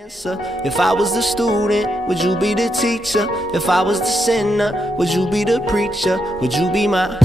If I was the student, would you be the teacher? If I was the sinner, would you be the preacher? Would you be my.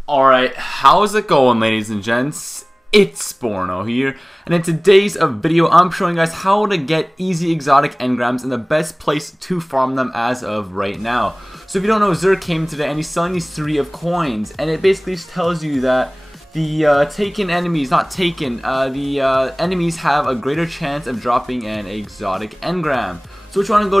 Alright, how's it going ladies and gents? It's Sporno here, and in today's uh, video I'm showing you guys how to get easy exotic engrams and the best place to farm them as of right now. So if you don't know, Xur came today and he's selling these three of coins, and it basically tells you that the uh, taken enemies, not taken, uh, the uh, enemies have a greater chance of dropping an exotic engram. So what you want to go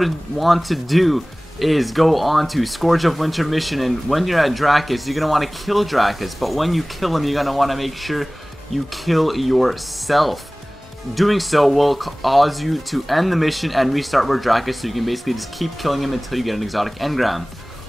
to want to do is go on to Scourge of Winter mission and when you're at Drakus, you're going to want to kill Drakus, but when you kill him, you're going to want to make sure you kill yourself. Doing so will cause you to end the mission and restart where Drakus, so you can basically just keep killing him until you get an exotic engram.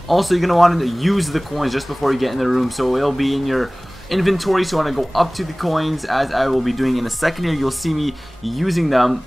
Also, you're going to want to use the coins just before you get in the room, so it'll be in your inventory. So I want to go up to the coins as I will be doing in a second here. You'll see me using them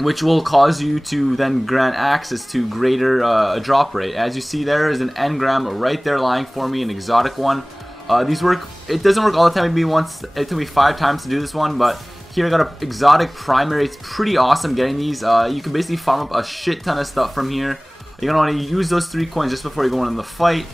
which will cause you to then grant access to greater uh, drop rate. As you see there is an engram right there lying for me, an exotic one. Uh, these work, it doesn't work all the time, maybe once, it took me five times to do this one, but here I got an exotic primary, it's pretty awesome getting these. Uh, you can basically farm up a shit ton of stuff from here. You're going to want to use those three coins just before you go in the fight.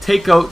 Take out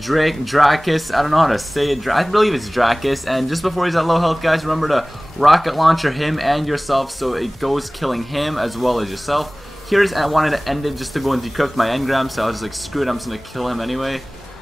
Drake, Drakus, I don't know how to say it, I believe it's Drakus, and just before he's at low health, guys, remember to rocket launcher him and yourself, so it goes killing him as well as yourself. Here's, I wanted to end it just to go and decrypt my engram, so I was like, screw it, I'm just to kill him anyway.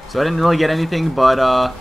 So I didn't really get anything, but uh,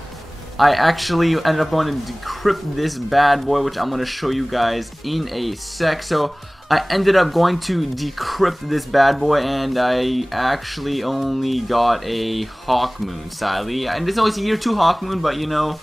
I actually ended up going to decrypt this bad boy, which I'm going to show you guys in a sec. So I ended up going to decrypt this bad boy and I actually only got a Hawk Moon, sadly. And it's always a year 2 Hawk Moon, but you know,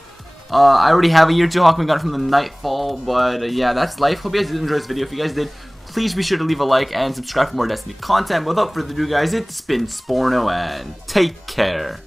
uh, I already have a year 2 Hawk Moon, got it from the Nightfall, but uh, yeah, that's life. Hope you guys did enjoy this video. If you guys did, please be sure to leave a like and subscribe for more Destiny content. Without further ado, guys, it's been Sporno, and take care.